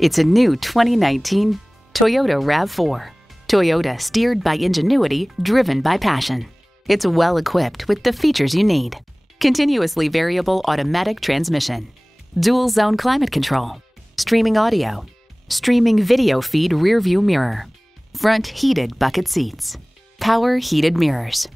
It's a new 2019 Toyota RAV4. Toyota steered by ingenuity, driven by passion. It's well equipped with the features you need. Continuously variable automatic transmission, dual zone climate control, streaming audio, streaming video feed rear view mirror, front heated bucket seats, power heated mirrors,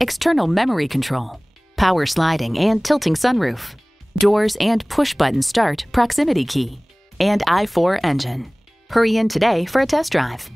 external memory control, power sliding and tilting sunroof, doors and push button start proximity key, and i4 engine. Hurry in today for a test drive.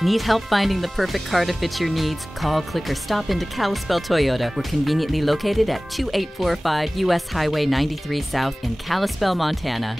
Need help finding the perfect car to fit your needs? Call, click, or stop into Kalispell Toyota. We're conveniently located at 2845 US Highway 93 South in Kalispell, Montana.